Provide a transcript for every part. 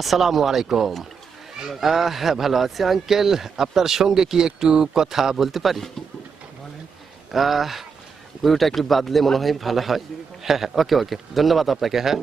আসসালামু আলাইকুম। হ্যাঁ ভালো আছি আঙ্কেল। আপনার সঙ্গে কি একটু কথা বলতে পারি? গরুটা একটু বাদলে মনে হয় ভালো হয়। হ্যাঁ হ্যাঁ ওকে ওকে। ধন্যবাদ আপনাকে হ্যাঁ।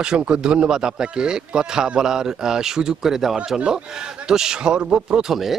অসংখ্য ধন্যবাদ আপনাকে কথা বলার সুযোগ করে দেওয়ার জন্য। তো সর্বপ্রথমে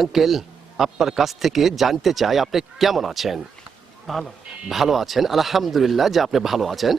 আঙ্কেল আপনার কাছ থেকে জানতে চাই আপনি কেমন আছেন? ভালো। ভালো আছেন। আলহামদুলিল্লাহ যে আপনি ভালো আছেন।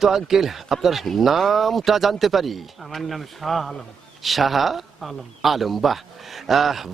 তো আঙ্কেল আপনার নামটা জানতে পারি? আমার নাম শাহ আলম। শাহা আলম। আলম বাহ।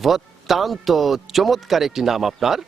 অত্যন্ত চমৎকার একটি নাম আপনার।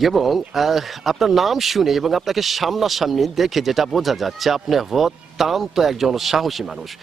এবং আহ, আপনার নাম শুনে এবং আপনাকে সামনাসামনি দেখে যেটা বোঝা যাচ্ছে আপনি অত্যন্ত একজন সাহসী মানুষ।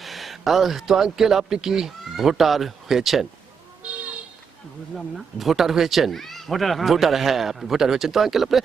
আহ, তো আঙ্কেল আপনি কি ভোটার হয়েছেন? ভোটার হয়েছেন? ভোটার হ্যাঁ। ভোটার হ্যাঁ আপনি ভোটার হয়েছেন। তো আঙ্কেল আপনি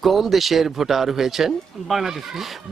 কোন দেশের ভোটার হয়েছেন?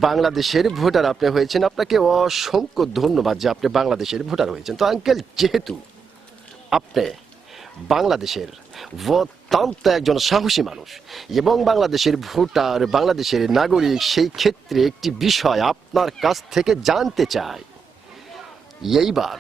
বাংলাদেশের ভোটার আপনি হয়েছেন। আপনাকে অসংখ্য ধন্যবাদ যে আপনি বাংলাদেশের ভোটার হয়েছেন। তো আঙ্কেল যেহেতু আপনি বাংলাদেশের অত্যন্ত একজন সাহসী মানুষ এবং বাংলাদেশের ভোটার বাংলাদেশের নাগরিক সেই ক্ষেত্রে একটি বিষয় আপনার কাছ থেকে জানতে চাই। এইবার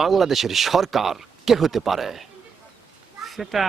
বাংলাদেশের সরকার কে হতে পারে? সেটা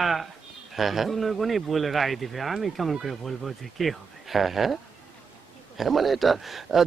হ্যাঁ হ্যাঁ। জনগণই বলে রায় দিবে। আমি কেমন করে বলব যে কে হবে? হ্যাঁ হ্যাঁ। হ্যাঁ মানে এটা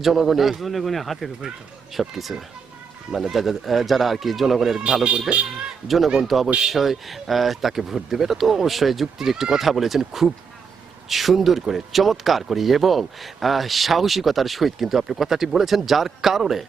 জনগণের জনগণের হাতের উপরে তো। সবকিছু। মানে যারা আর কি জনগণের ভালো করবে জনগণ তো অবশ্যই তাকে ভোট দেবে। এটা তো অবশ্যই যুক্তির একটি কথা বলেছেন। খুব সুন্দর করে, চমৎকার করে এবং সাহসিকতার সহিত কিন্তু আপনি কথাটি বলেছেন, যার কারণে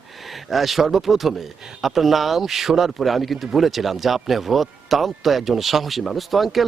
সর্বপ্রথমে আপনার নাম শোনার পরে আমি কিন্তু বলেছিলাম যে আপনি অত্যন্ত একজন সাহসী মানুষ। তো আঙ্কেল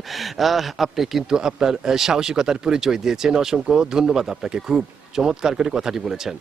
আপনি কিন্তু আপনার সাহসিকতার পরিচয় দিয়েছেন। অসংখ্য ধন্যবাদ আপনাকে। খুব চমৎকার করে কথাটি বলেছেন।